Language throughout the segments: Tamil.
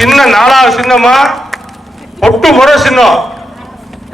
சின்ன நாலாவது சின்னமா? ஒட்டு முறை சின்னம்.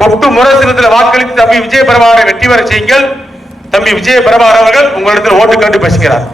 ஒட்டு முறை சின்னத்துல வாக்களித்து தம்பி விஜய பிரபாகரை வெற்றி வர செய்யுங்கள். தம்பி விஜய பிரபாகர் அவர்கள் உங்களிடத்தில் ஓட்டு கேட்டு பேசுகிறார்.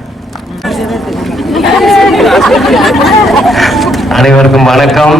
அனைவருக்கும் வணக்கம்.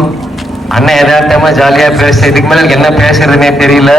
அண்ணன் யதார்த்தமா ஜாலியா பேச இதுக்கு மேல என்ன பேசுறதுனே தெரியல.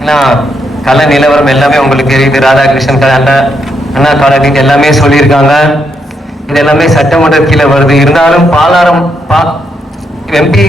ஏன்னா கலை நிலவரம் எல்லாமே உங்களுக்கு தெரியுது. ராதாகிருஷ்ணன் கலை அண்ணா அண்ணா காலனி எல்லாமே சொல்லியிருக்காங்க. இது எல்லாமே சட்டமன்ற கீழே வருது. இருந்தாலும் பாலாரம் பா எம்பி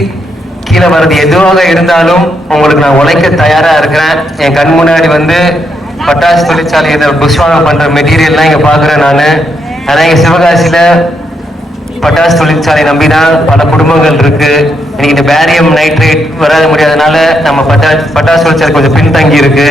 கீழே வருது. எதுவாக இருந்தாலும் உங்களுக்கு நான் உழைக்க தயாரா இருக்கிறேன். என் கண் முன்னாடி வந்து பட்டாசு தொழிற்சாலை இதை பண்ற மெட்டீரியல்லாம் இங்க பாக்குறேன் நானு. ஆனா இங்க சிவகாசியில பட்டாசு தொழிற்சாலை நம்பிதான் பல குடும்பங்கள் இருக்கு. இன்னைக்கு இந்த பேரியம் நைட்ரேட் வராத முடியாதனால நம்ம பட்டாசு பட்டாசு தொழிற்சாலை கொஞ்சம் பின்தங்கி இருக்கு.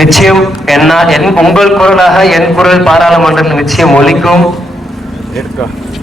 நிச்சயம் என்ன என் உங்கள் குரலாக என் குரல் பாராளுமன்றம் நிச்சயம் ஒழிக்கும்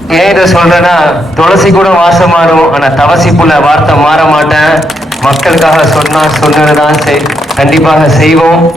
ஏன் இதை சொல்றேன்னா துளசி கூட வாசம் மாறும். ஆனா தவசி புள்ள வார்த்தை மாற மாட்டேன். மக்களுக்காக சொன்னா சொன்னதுதான் செய் கண்டிப்பாக செய்வோம்.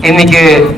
இன்னைக்கு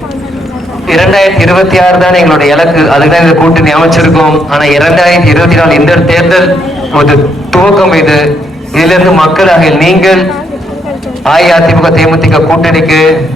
இரண்டாயிரத்தி இருபத்தி ஆறு தான் எங்களுடைய இலக்கு. அதுதான் இந்த கூட்டணி அமைச்சிருக்கோம். ஆனா இரண்டாயிரத்தி இருபத்தி நாலு இந்த தேர்தல் ஒரு துவக்கம் இது. இதுல இருந்து மக்களாக நீங்கள் அஇஅதிமுக தேமுதிக கூட்டணிக்கு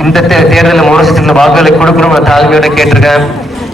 இந்த தே- தேர்தலில் முரசத்தில் வாக்குகளை கொடுக்கணும் தாழ்மையோட கேட்டிருக்கேன்.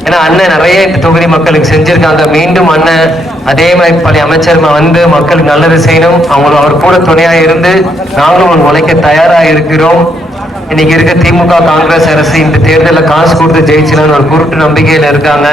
ஏன்னா அண்ணன் நிறைய தொகுதி மக்களுக்கு செஞ்சிருக்காங்க. மீண்டும் அண்ணன் அதே மாதிரி பழைய அமைச்சர் வந்து மக்களுக்கு நல்லது செய்யணும். அவங்களும் அவர் கூட துணையா இருந்து நாங்களும் உழைக்க தயாரா இருக்கிறோம். இன்னைக்கு இருக்க திமுக காங்கிரஸ் அரசு இந்த தேர்தலில் காசு கொடுத்து ஜெயிச்சலாம்னு ஒரு குருட்டு நம்பிக்கையில இருக்காங்க.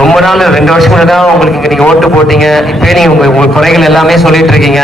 ரொம்ப நாள் ரெண்டு வருஷம் தான் உங்களுக்கு இங்க நீங்க ஓட்டு போட்டீங்க. இப்பயே நீங்க உங்க உங்க குறைகள் எல்லாமே சொல்லிட்டு இருக்கீங்க.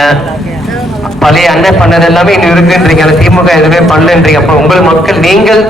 பழைய அண்ணன் பண்ணது எல்லாமே இன்னும் இருக்குன்றீங்க. ஆனா திமுக எதுவுமே பண்ணலன்றீங்க. அப்ப உங்கள் மக்கள் நீங்கள்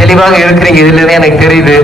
தெளிவாக இருக்கிறீங்க. இதுல எனக்கு தெரியுது.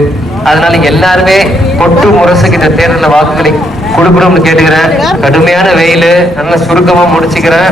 அதனால எல்லாருமே கொட்டு முரசுக்கு இந்த தேர்தலில் வாக்குகளை கொடுக்கணும்னு கேட்டுக்கிறேன் கடுமையான வெயில் நல்லா சுருக்கமாக முடிச்சுக்கிறேன்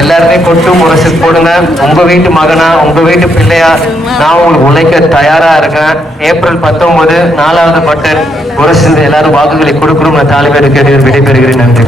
எல்லாருமே கொட்டு முரசு போடுங்க. உங்க வீட்டு மகனா உங்க வீட்டு பிள்ளையா நான் உங்களுக்கு உழைக்க தயாரா இருக்கேன். ஏப்ரல் பத்தொன்பது நாலாவது பட்டன் முரசு எல்லாரும் வாக்குகளை கொடுக்கணும் நான் தலைமையை கேட்டு விடைபெறுகிறேன். நன்றி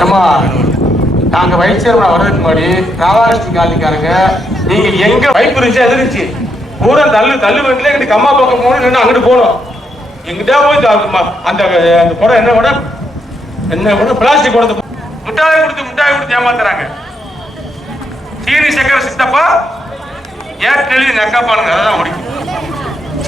Come on. நாங்க வைஸ் சேர்மன் வர்றதுக்கு முன்னாடி ராதாகிருஷ்ணன் காலனிக்காரங்க நீங்க எங்க வைப்பு இருந்துச்சு இருந்துச்சு. பூரா தள்ளு தள்ளு வண்டில எங்கிட்ட கம்மா பக்கம் போகணும் நின்று அங்கிட்டு போகணும். எங்கிட்ட போய் அந்த அந்த குடம் என்ன கூட என்ன கூட பிளாஸ்டிக் குடத்தை முட்டாய் கொடுத்து முட்டாய் கொடுத்து ஏமாத்துறாங்க. சீனி சக்கரை சித்தப்பா ஏற்றெளி நெக்கப்பானுங்க அதான் முடிக்கும்.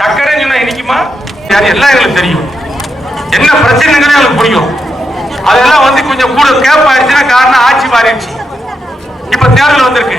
சக்கரைன்னு சொன்னா இனிக்குமா? யார் எல்லாம் எங்களுக்கு தெரியும். என்ன பிரச்சனைங்கிறது எங்களுக்கு புரியும். அதெல்லாம் வந்து கொஞ்சம் கூட கேப் ஆயிடுச்சுன்னா காரணம் ஆட்சி மாறிடுச்சு. இப்ப தேர்தல் வந்திருக்கு.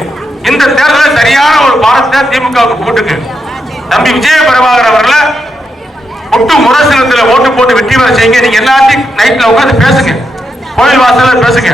இந்த தேர்தலில் சரியான ஒரு பாடத்தை திமுகவுக்கு போட்டுக்கு. தம்பி விஜய பிரபாகர் அவர்களை ஒட்டு முரசினத்துல ஓட்டு போட்டு வெற்றி பெற செய்யுங்க. நீங்க எல்லாத்தையும் நைட்ல உட்காந்து பேசுங்க. கோயில் வாசல்ல பேசுங்க.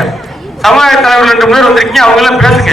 சமுதாய தலைவர் ரெண்டு பேர் வந்திருக்கீங்க அவங்க எல்லாம் பேசுங்க.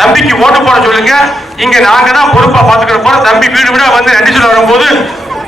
தம்பிக்கு ஓட்டு போட சொல்லுங்க. இங்க நாங்க தான் பொறுப்பா பாத்துக்கிற போறோம் தம்பி வீடு வீடா வந்து நன்றி வரும்போது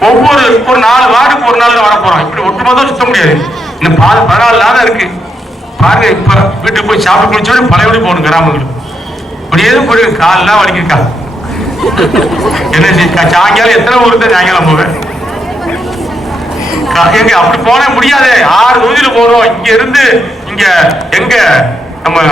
ஒவ்வொரு ஒரு நாலு வார்டுக்கு ஒரு நாள் தான் வர போறோம் இப்படி ஒட்டுமொத்தம் சுத்த முடியாது. இன்னும் பால் பதினாலு நாள் இருக்கு. பாருங்க இப்ப வீட்டுக்கு போய் சாப்பிட்டு குளிச்சோட பழையபடி போகணும் கிராமங்களுக்கு. இப்படியே போய் காலெல்லாம் வலிக்கிருக்கா என்ன சாயங்காலம் எத்தனை ஊருக்கு சாயங்காலம் போவேன்? எங்க அப்படி போன முடியாது. ஆறு தொகுதியில போறோம். இங்க இருந்து இங்க எங்க நம்ம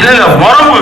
இல்ல இல்ல உறவு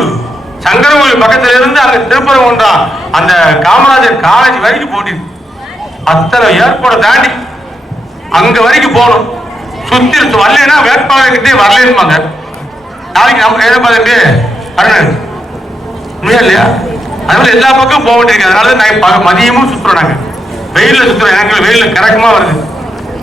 சங்கரமொழி பக்கத்துல இருந்து அங்க திருப்பரங்குன்றம் அந்த காமராஜர் காலேஜ் வரைக்கும் போட்டிருக்கு அத்தனை ஏற்பாடு தாண்டி அங்க வரைக்கும் போகணும். சுத்தி வரலன்னா வேட்பாளர்கிட்டே வரலன்னுமாங்க நாளைக்கு நம்ம எதிர்பார்த்து அருண் உண்மையா இல்லையா? அதனால எல்லா பக்கமும் போக வேண்டியிருக்கு. அதனால தான் நான் மதியமும் சுத்துறோம் நாங்க. வெயில்ல சுத்துறோம். எனக்கு வெயிலில் கறக்கமா வருது.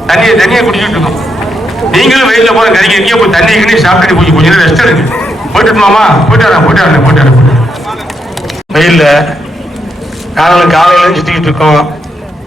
தண்ணியை தண்ணியை குடிச்சிட்டு இருக்கோம். நீங்களும் வெயிலில் போகிற கறிங்க எங்கேயோ போய் தண்ணி கண்ணி சாப்பிட்டு கொஞ்சம் கொஞ்சம் நேரம் ரெஸ்ட் எடுங்க. போயிட்டு மாமா. போயிட்டு வரேன் போயிட்டு வரேன் போயிட்டு வரேன் வெயிலில் வெயில்ல நாங்களும் காலையில சுத்திக்கிட்டு இருக்கோம்.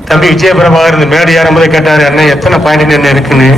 தம்பி விஜயபிரபாகர் இந்த மேடு ஏறும்போது கேட்டார் அண்ணன் எத்தனை பாயிண்ட் என்ன இருக்குன்னு?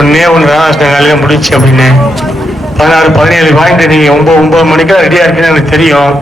ஒன்னே ஒன்று ராதாகிருஷ்ணன் காலையில் முடிச்சு அப்படின்னு. பதினாறு பதினேழு பாயிண்ட் நீங்க ஒன்பது ஒன்பது மணிக்கெல்லாம் ரெடியா இருக்குன்னு எனக்கு தெரியும்.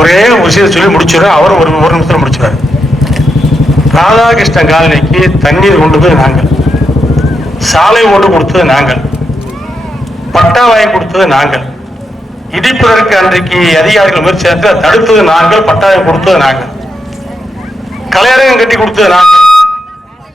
ஒரே ஒரு விஷயத்தை சொல்லி முடிச்சிடும் அவர் ஒரு ஒரு நிமிஷத்தில் முடிச்சிடுறாரு ராதாகிருஷ்ணன் காலனிக்கு தண்ணீர் கொண்டு போய் நாங்கள். சாலை ஓட்டு கொடுத்தது நாங்கள். பட்டா வாங்கி கொடுத்தது நாங்கள். இடிப்பதற்கு அன்றைக்கு அதிகாரிகள் முயற்சி தடுத்தது நாங்கள் பட்டாயம் கொடுத்தது நாங்கள். கலையரங்கம் கட்டி கொடுத்தது நாங்கள்.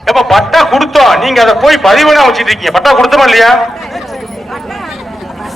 எப்ப பட்டா கொடுத்தோம்? நீங்க அதை போய் பதிவு பண்ண வச்சுட்டு இருக்கீங்க. பட்டா கொடுத்தோமா இல்லையா?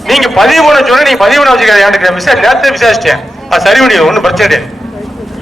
நீங்க பதிவு பண்ண சொன்னா நீங்க பதிவு பண்ண வச்சுக்காது. விசா நேரத்தை விசாரிச்சிட்டேன் அது சரி பண்ணிடும் ஒன்றும் பிரச்சனை கிடையாது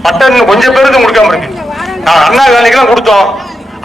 பட்டம் இன்னும் கொஞ்சம் பேருக்கு கொடுக்காம இருக்கு. நான் அண்ணா வேலைக்கெல்லாம் கொடுத்தோம்.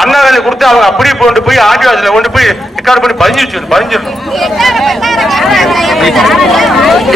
அண்ணா வேலை கொடுத்து அவங்க அப்படியே கொண்டு போய் ஆடிவாசில கொண்டு போய் ரெக்கார்ட் பண்ணி பதிஞ்சு வச்சிருக்கணும் பதிஞ்சிடணும்.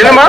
என்னமா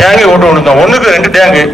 டேங்கு ஒட்டு ஒன்று தான் ஒன்றுக்கு ரெண்டு டேங்கு.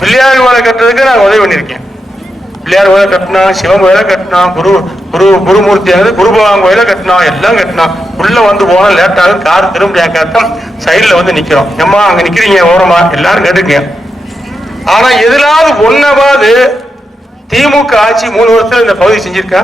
பிள்ளையார் வேலை கட்டுறதுக்கு நான் உதவி பண்ணியிருக்கேன். பிள்ளையார் கோயில கட்டினா சிவன் கோயில கட்டினா குரு குரு குருமூர்த்தி ஆகுது குருபகவான் கோயில கட்டினா எல்லாம் கட்டினா உள்ள வந்து போனா லேட்டாக கார் திரும்ப காட்டம் சைடில் வந்து நிக்கிறோம். ஏம்மா அங்க நிக்கிறீங்க ஓரமா எல்லாரும் கேட்டுக்கங்க ஆனா எதிலாவது ஒன்னவாது திமுக ஆட்சி மூணு வருஷத்துல இந்த பகுதி செஞ்சிருக்கா?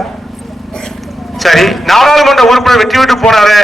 சரி நாடாளுமன்ற உறுப்பினர் வெற்றி விட்டு போனாரு.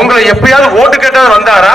உங்களை எப்பயாவது ஓட்டு கேட்டாவது வந்தாரா?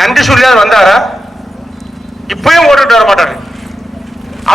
நன்றி சொல்லியாவது வந்தாரா? இப்பயும் ஓட்டுட்டு வர மாட்டாரு.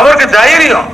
அவருக்கு தைரியம்.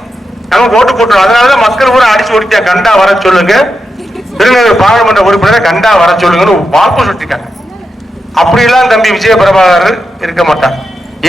நமக்கு ஓட்டு போட்டுரும் அதனாலதான் மக்கள் கூட அடிச்சு ஓடிட்டா கண்டா வர சொல்லுங்க. திருநெல்வேலி பாராளுமன்ற உறுப்பினரை கண்டா வர சொல்லுங்கன்னு வாக்கு சொல்லிருக்காங்க அப்படிலாம் தம்பி விஜய பிரபாகர் இருக்க மாட்டார்.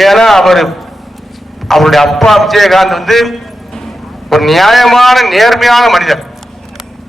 ஏன்னா அவர் அவருடைய அப்பா விஜயகாந்த் வந்து ஒரு நியாயமான நேர்மையான மனிதர்.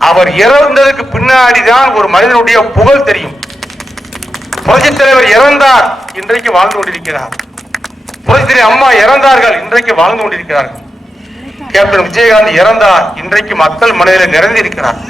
அவர் இறந்ததுக்கு பின்னாடி தான் ஒரு மனிதனுடைய புகழ் தெரியும். புரட்சி தலைவர் இறந்தார் இன்றைக்கு வாழ்ந்து கொண்டிருக்கிறார். புரட்சி அம்மா இறந்தார்கள் இன்றைக்கு வாழ்ந்து கொண்டிருக்கிறார்கள். கேப்டன் விஜயகாந்த் இறந்தார். இன்றைக்கு மக்கள் மனதில் நிறைந்திருக்கிறார்.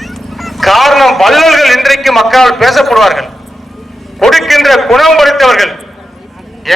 காரணம் வள்ளல்கள் இன்றைக்கு மக்களால் பேசப்படுவார்கள். கொடுக்கின்ற குணம் படைத்தவர்கள்.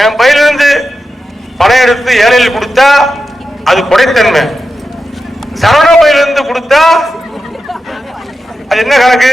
என் பையிலிருந்து பணம் எடுத்து ஏழையில் கொடுத்தா அது கொடைத்தன்மை. சரவண பையிலிருந்து கொடுத்தா அது என்ன கணக்கு?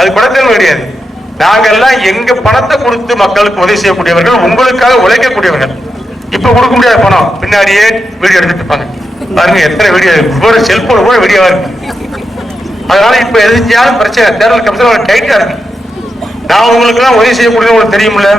அது கொடைத்தன்மை கிடையாது. நாங்கெல்லாம் எங்க பணத்தை கொடுத்து மக்களுக்கு உதவி செய்யக்கூடியவர்கள் உங்களுக்காக உழைக்கக்கூடியவர்கள். இப்ப கொடுக்க முடியாத பணம். பின்னாடியே வீடியோ எடுத்துட்டு இருப்பாங்க. பாருங்க எத்தனை வீடியோ. ஒரு செல்போன் கூட வீடியோவா இருக்கு. அதனால இப்ப எதிர்த்தாலும் பிரச்சனை. தேர்தல் கமிஷன் டைட்டா இருக்கு. நான் உங்களுக்கு எல்லாம் உதவி செய்யக்கூடியது உங்களுக்கு தெரியுமில்ல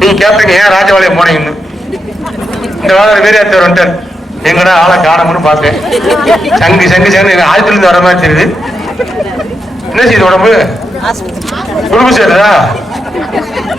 நீங்க கேட்பீங்க ஏன் ராஜபாளையம் போனீங்கன்னு? இந்த வாரம் வீரத்தவர் வந்துட்டார். எங்கடா ஆளை காணமுன்னு பார்த்தேன். சங்கு சங்கு சங்கு. எங்க இருந்து வர மாதிரி தெரியுது. என்ன செய்யுது உடம்பு? குடும்ப சேருதா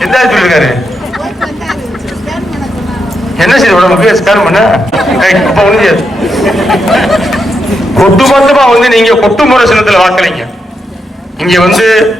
எந்த ஆயத்துல இருக்காரு? என்ன செய்யுது உடம்புக்கு ஸ்கேன் பண்ண? ஏய், இப்ப செய்யாது ஒட்டுமொத்தமா வந்து நீங்க கொட்டு முறை வாக்களிங்க. இங்க வந்து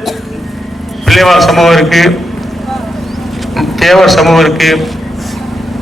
பிள்ளைவார் சமூகம் இருக்கு தேவர் சமூகம் இருக்கு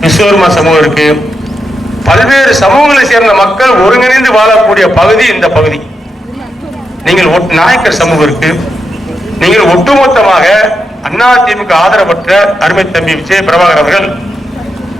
விஸ்வகர்மா சமூகம் இருக்கு. பல்வேறு சமூகங்களை சேர்ந்த மக்கள் ஒருங்கிணைந்து வாழக்கூடிய பகுதி இந்த பகுதி. நீங்கள் ஒட்- நாயக்கர் சமூகம் இருக்கு. நீங்கள் ஒட்டுமொத்தமாக அதிமுக ஆதரவற்ற அருமை தம்பி விஜய பிரபாகர் அவர்கள்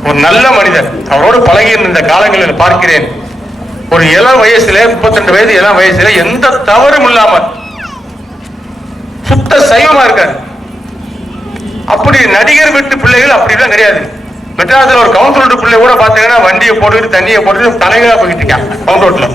ஒரு நல்ல மனிதர் அவரோடு பழகிய இந்த காலங்களில் பார்க்கிறேன். ஒரு இளம் வயசுல 32 வயது இளம் வயசுல எந்த தவறும் இல்லாமல் சுத்த சைவமா இருக்காரு. அப்படி நடிகர் வீட்டு பிள்ளைகள் அப்படிலாம் கிடையாது. மெட்ராஸ்ல ஒரு கவுன்சிலர் பிள்ளை கூட பாத்தீங்கன்னா வண்டியை போட்டுக்கிட்டு தண்ணியை போட்டுட்டு தலைகளா போயிட்டு இருக்கான் கவுண்ட் ரோட்ல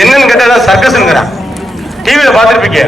என்னன்னு கேட்டா சர்க்கஸ்ங்கிறான். டிவியில பாத்துருப்பீங்க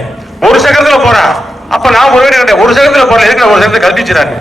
ஒரு செகண்ட்ல போறான். அப்ப நான் ஒரு வேண்டிய கேட்டேன் ஒரு செகண்ட்ல போறேன் எதுக்கு ஒரு செகண்ட் கல்பிச்சுறாங்க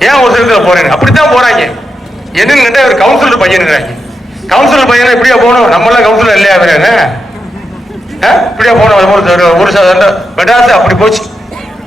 ஏன் ஒரு செகண்ட்ல போறேன் அப்படித்தான் போறாங்க. என்னன்னு கேட்டா ஒரு கவுன்சிலர் பையனுங்கிறாங்க கவுன்சிலர் பையன் இப்படியா போகணும் நம்மளாம் கவுன்சிலர் இல்லையா அவரு இப்படியா போகணும் ஒரு ஒரு- ஒரு மெட்ராஸ் அப்படி போச்சு.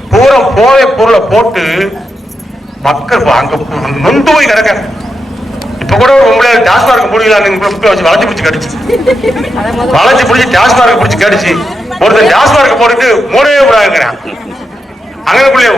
பூரா போதை பொருளை போட்டு மக்கள் அங்க நொந்து போய் கிடக்க இப்ப கூட ஒரு உங்களை டாஸ்மார்க் முடியலான்னு வச்சு வளைச்சு பிடிச்சி கடிச்சு. வளைச்சு பிடிச்சி டாஸ்மார்க் பிடிச்சி கடிச்சு. ஒருத்தன் டாஸ்மார்க் போட்டுட்டு மூடவே கூடாதுங்கிறான். பிள்ளையோ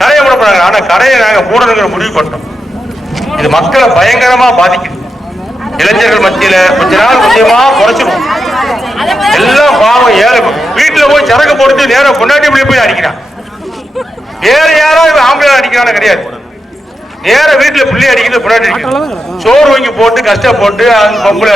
கடையை மூட போறாங்க. ஆனா கடையை நாங்க மூடணுங்கிற முடிவு பண்ணிட்டோம். இது மக்களை பயங்கரமா பாதிக்குது. இளைஞர்கள் மத்தியில கொஞ்ச நாள் கொஞ்சமா குறைச்சிரும் எல்லாம் பாவம் ஏழை வீட்டுல போய் சரக்கு போட்டு நேரா பொண்டாட்டி போய் அடிக்கிறான். வேற யாராவது ஆம்பளை அடிக்கிறான கிடையாது. நேர வீட்டுல பிள்ளை அடிக்கிறது பொண்டாட்டி சோறு வாங்கி போட்டு கஷ்டப்பட்டு அந்த பொம்பளை.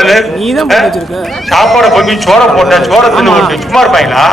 சாப்பாடை பொங்கி சோற போட்ட சோற தின்னு போட்டு சும்மா இருப்பாங்களா?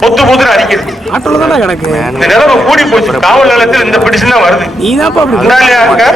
பொத்து பொத்துன்னு அடிக்கிறது. ஆட்டோல தானே கிடக்கு. இந்த நிலைமை கூடி போச்சு. காவல் நிலையத்தில் இந்த பிடிஷன் தான் வருது. நீ இருக்க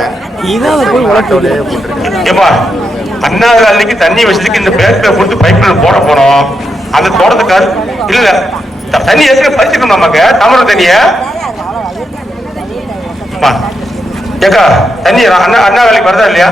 நீ தான் அதை போய் உழட்டு ஏப்பா அண்ணா அன்னைக்கு தண்ணி வசதிக்கு இந்த பேக்கரை கொடுத்து பைப்ல போட போனோம். அந்த தோட்டத்துக்காரு இல்ல தண்ணி ஏற்கனவே பறிச்சிருக்கோம் நமக்கு தமிழ் தண்ணிய? ஏக்கா தண்ணி அண்ணா அண்ணா வேலைக்கு வருதா இல்லையா?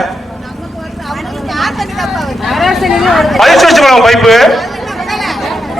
பறிச்சு வச்சு பைப்பு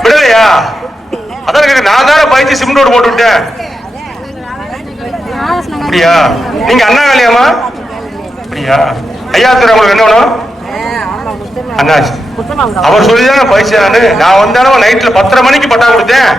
விடலையா? அதான் கேக்குறேன், நான் தானே பயிற்சி சிமெண்ட் ரோடு போட்டு விட்டேன் அப்படியா? நீங்க அண்ணா வேலையாமா அப்படியா? ஐயா துறை உங்களுக்கு என்ன வேணும்? அண்ணாச்சி. அவர் சொல்லிதான் பயிற்சி நான். நான் வந்தாலும் நைட்ல பத்தரை மணிக்கு பட்டா கொடுத்தேன்.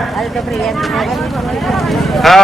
ஆ.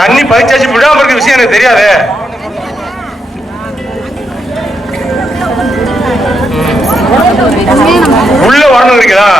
தண்ணி பறிச்சாச்சு. விடாம இருக்க விஷயம் எனக்கு தெரியாது. உள்ள வரணுங்கிறீங்களா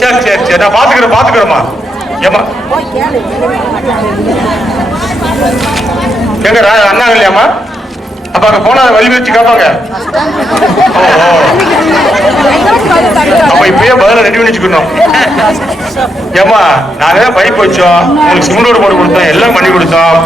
சரி சரி சரி. நான் பாத்துக்கிறேன் பாத்துக்கிறேம்மா. ஏமா எங்க அண்ணா இல்லையாம்மா? அப்ப அங்க போனா வழி வச்சு காப்பாங்க. அப்ப இப்பயே பதில ரெடி பண்ணி வச்சுக்கணும். ஏமா நாங்க தான் பைப் வச்சோம். உங்களுக்கு சிமெண்ட் ரோடு போட்டு கொடுத்தோம் எல்லாம் பண்ணி கொடுத்தோம்.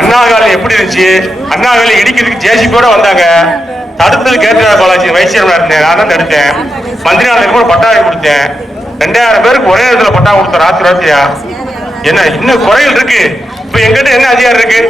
அண்ணா காலம் எப்படி இருந்துச்சு? அண்ணா காலம் இடிக்கிறதுக்கு ஜேசிபியோட வந்தாங்க. தடுத்தது கேட்டு பாலாஜி வைஸ் சேர்மனா இருந்தேன் நான் தான் தடுத்தேன். மந்திரி நாளைக்கு கூட பட்டாவை கொடுத்தேன். ரெண்டாயிரம் பேருக்கு ஒரே இடத்துல பட்டா கொடுத்த ராத்திரி ராத்திரியா என்ன இன்னும் குறைகள் இருக்கு? இப்ப எங்கிட்ட என்ன அதிகாரம் இருக்கு?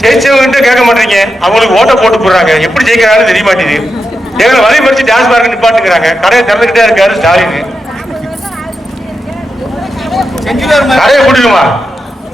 ஜெயிச்சவங்கிட்ட கேட்க மாட்டீங்க அவங்களுக்கு ஓட்ட போட்டு போடுறாங்க. எப்படி ஜெயிக்கிறாங்கன்னு தெரிய மாட்டேங்குது. எங்களை வரை மறிச்சு டான்ஸ் பார்க்க நிப்பாட்டுங்கிறாங்க கடையை திறந்துகிட்டே இருக்காரு ஸ்டாலின். கடையை கூட்டிடுமா?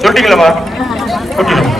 சொல்லிட்டீங்களா கூட்டிடும்?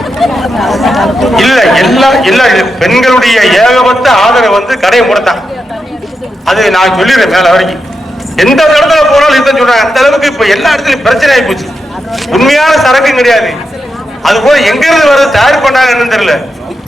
இல்ல எல்லா எல்லா பெண்களுடைய ஏகபத்த ஆதரவு வந்து கடையை மூடத்தான். அது நான் சொல்லிடுறேன் மேல வரைக்கும். எந்த இடத்துல போனாலும் இதுதான் சொல்றாங்க. அந்த அளவுக்கு இப்ப எல்லா இடத்துலயும் பிரச்சனை ஆகி போச்சு. உண்மையான சரக்கு கிடையாது. அது போல எங்க இருந்து வர்றது தயார் பண்ணாங்க என்னன்னு தெரியல.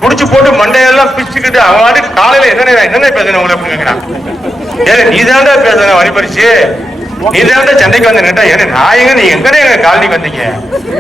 புடிச்சு போட்டு மண்டையெல்லாம் பிச்சுக்கிட்டு அவன் வாட்டுக்கு காலையில என்னென்ன என்னென்ன பேசுன உங்களை எப்படி கேட்கிறான் ஏன் நீ தாண்டா பேசுன வழிபறிச்சு நீ தாண்டா சண்டைக்கு வந்து நின்றா ஏன்னா நான் எங்க நீ எங்கடே எங்க காலனிக்கு வந்தீங்க?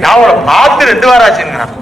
நான் உங்களை பார்த்து ரெண்டு வாரம் ஆச்சுங்கிறான்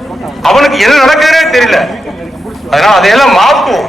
அவனுக்கு என்ன நடக்குதுன்னே தெரியல. அதனால அதையெல்லாம் மாத்துவோம்.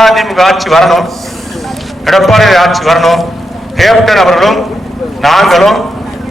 அதிமுக ஆட்சி வரணும்? எடப்பாடி ஆட்சி வரணும். கேப்டன் அவர்களும் நாங்களும்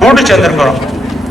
கூட்டு சேர்ந்திருக்கிறோம்.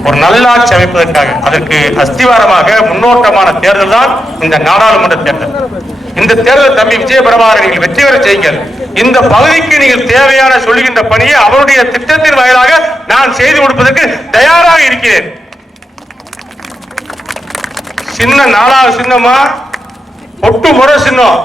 ஒரு நல்ல ஆட்சி அமைப்பதற்காக அதற்கு அஸ்திவாரமாக முன்னோட்டமான தேர்தல் தான் இந்த நாடாளுமன்ற தேர்தல். இந்த தேர்தல் தம்பி விஜய பிரபாகரன் நீங்கள் வெற்றி பெற செய்யுங்கள். இந்த பகுதிக்கு நீங்கள் தேவையான சொல்லுகின்ற பணியை அவருடைய திட்டத்தின் வாயிலாக நான் செய்து கொடுப்பதற்கு தயாராக இருக்கிறேன். சின்ன நாலாவது சின்னமா? ஒட்டு முறை சின்னம்.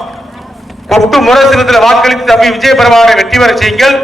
கொட்டு முறை வாக்களித்து தம்பி விஜய பிரபாகரை வெற்றி வர செய்யுங்கள்.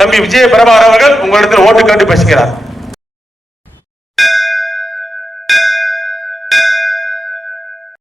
தம்பி விஜய பிரபாகர் அவர்கள் உங்களிடத்தில் ஓட்டு கேட்டு பேசுகிறார்.